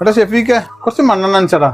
എടാ ഷെഫീക്ക കുറച്ച് മണ്ണെണ്ണ അനച്ചടാ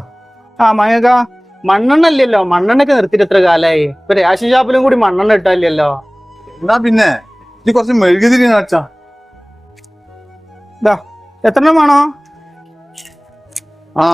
ആ മയങ്ക. മണ്ണെണ്ണ അല്ലല്ലോ മണ്ണെണ്ണൊക്കെ നിർത്തിയിട്ട് എത്ര കാലായി? ഇപ്പൊ റേഷൻ ഷാപ്പിലും കൂടി മണ്ണെണ്ണ ഇട്ടല്ലോ എന്നാ പിന്നെ ഇത് കുറച്ച് മെഴുകുതിരി അനച്ചാ ഇതാ എത്ര എണ്ണം വേണോ? ആ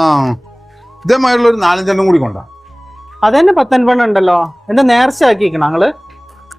ഇതേമായുള്ള ഒരു നാലഞ്ചെണ്ണം കൂടി കൊണ്ടാ. അതന്നെ പത്തൊൻപണ്ണം ഉണ്ടല്ലോ. എന്താ നേർച്ച ആക്കിക്കണം ഞങ്ങൾ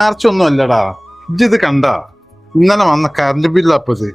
നേർച്ച ഒന്നും അല്ലടാ ഇത് കണ്ട. ഇന്നലെ വന്ന കറണ്ട് ബില്ല് അപ്പത്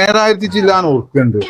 ഏഴായിരത്തി ചില്ലാൻ ഓർക്കുന്നുണ്ട്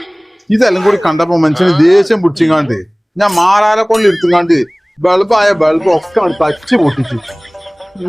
ഇതെല്ലാം കൂടി കണ്ടപ്പോ മനുഷ്യന് ദേഷ്യം പിടിച്ചിങ്ങാണ്ട്. ഞാൻ മാറാലെ കൊണ്ട് എടുത്തുങ്ങാണ്ട് ബൾബായ ബൾബ് ഒക്കെ തച്ച് പൊട്ടിച്ചു.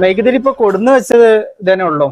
വൈകുന്നേരം ഇപ്പൊ കൊടുന്ന് വെച്ചത് ഇതന്നെ ഉള്ളൂ.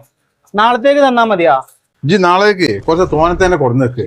നാളത്തേക്ക് തന്നാ മതിയാ? ജി നാളേക്ക് കുറച്ച് തോനത്തെ തന്നെ വെക്ക്.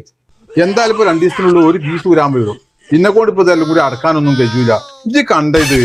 എന്തായാലും ഇപ്പൊ രണ്ടു ദിവസത്തിനുള്ളിൽ ഒരു പീസ് ഊരാൻ വരും. ഇന്നെ കൊണ്ട് ഇപ്പൊ ഇതെല്ലാം കൂടി അടക്കാനൊന്നും കഴിയൂല. ഇജ്ജ് കണ്ട ഇത്.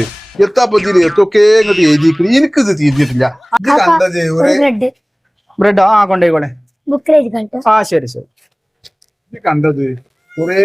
എത്താപ്പത്തിൽ എത്തൊക്കെ ഇങ്ങോട്ട് എഴുതിയിരിക്കുന്നു എനിക്കിത് തീർന്നിട്ടില്ല. ഇത് കണ്ടത് ബ്രെഡോ ആ കൊണ്ടേക്കോളെ ബുക്കിൽ എഴുതി ആ ശരി ശരി. ഇത് കണ്ടത് കൊറേ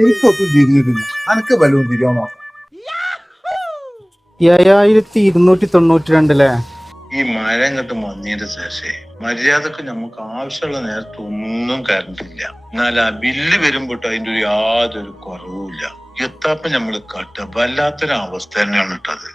എനിക്കൊട്ടും തിരിഞ്ഞിട്ടില്ല. അനക്ക് ബലവും തിരിയാൻ നോക്കാം. ഏഴായിരത്തി ഇരുന്നൂറ്റി തൊണ്ണൂറ്റി രണ്ടല്ലേ ഈ മഴ ഇങ്ങോട്ട് വന്നതിന്റെ ശേഷേ മര്യാദയ്ക്ക് നമുക്ക് ആവശ്യമുള്ള നേരത്തെ ഒന്നും കറണ്ടില്ല എന്നാൽ ആ ബില്ല് വരുമ്പോട്ട് അതിന്റെ ഒരു യാതൊരു കുറവുമില്ല. എത്താപ്പ നമ്മൾ കട്ട. വല്ലാത്തൊരു അവസ്ഥ തന്നെയാണ് ഇട്ടത്